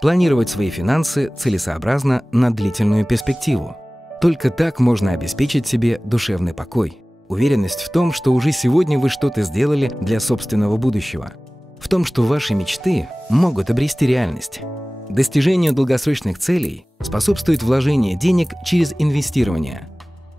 планировать свои финансы целесообразно на длительную перспективу. Только так можно обеспечить себе душевный покой, уверенность в том, что уже сегодня вы что-то сделали для собственного будущего, в том, что ваши мечты могут обрести реальность. Достижению долгосрочных целей способствует вложение денег через инвестирование,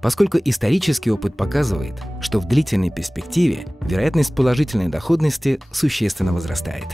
поскольку исторический опыт показывает, что в длительной перспективе вероятность положительной доходности существенно возрастает.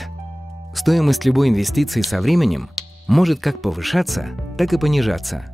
Стоимость любой инвестиции со временем может как повышаться, так и понижаться.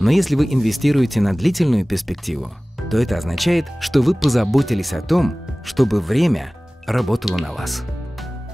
Но если вы инвестируете на длительную перспективу, то это означает, что вы позаботились о том, чтобы время работало на вас.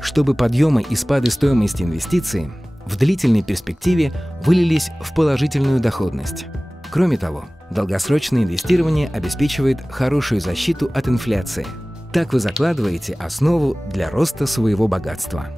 Чтобы подъемы и спады стоимости инвестиций в длительной перспективе вылились в положительную доходность. Кроме того, долгосрочное инвестирование обеспечивает хорошую защиту от инфляции. Так вы закладываете основу для роста своего богатства.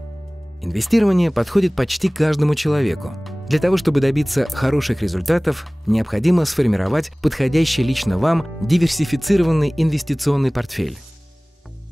Инвестирование подходит почти каждому человеку. Для того, чтобы добиться хороших результатов, необходимо сформировать подходящий лично вам диверсифицированный инвестиционный портфель.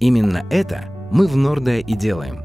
Именно это мы в Нордea и делаем.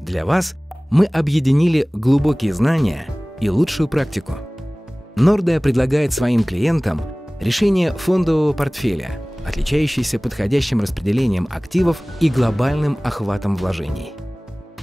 Для вас мы объединили глубокие знания и лучшую практику. Нордea предлагает своим клиентам решение фондового портфеля, отличающееся подходящим распределением активов и глобальным охватом вложений –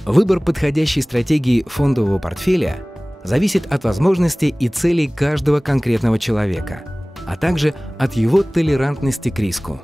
Выбор подходящей стратегии фондового портфеля зависит от возможностей и целей каждого конкретного человека, а также от его толерантности к риску.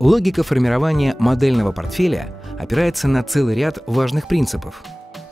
Логика формирования модельного портфеля опирается на целый ряд важных принципов.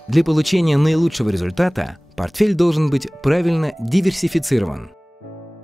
Для получения наилучшего результата портфель должен быть правильно диверсифицирован.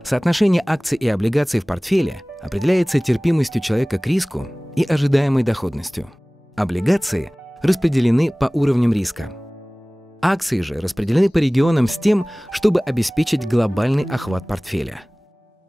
Соотношение акций и облигаций в портфеле определяется терпимостью человека к риску и ожидаемой доходностью. Облигации распределены по уровням риска. Акции же распределены по регионам с тем, чтобы обеспечить глобальный охват портфеля.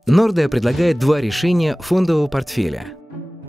Нордea предлагает два решения фондового портфеля.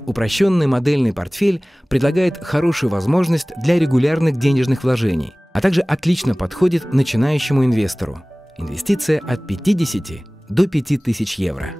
Упрощенный модельный портфель предлагает хорошую возможность для регулярных денежных вложений, а также отлично подходит начинающему инвестору. Инвестиция от 50 до 5000 евро.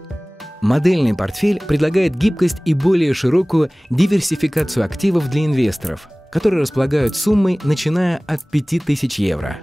Модельный портфель предлагает гибкость и более широкую диверсификацию активов для инвесторов, которые располагают суммой, начиная от 5000 евро.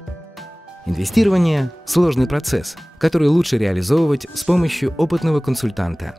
Инвестирование – сложный процесс, который лучше реализовывать с помощью опытного консультанта.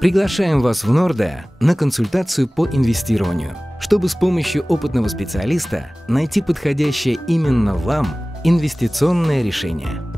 Приглашаем вас в Нордеа на консультацию по инвестированию, чтобы с помощью опытного специалиста найти подходящее именно вам инвестиционное решение.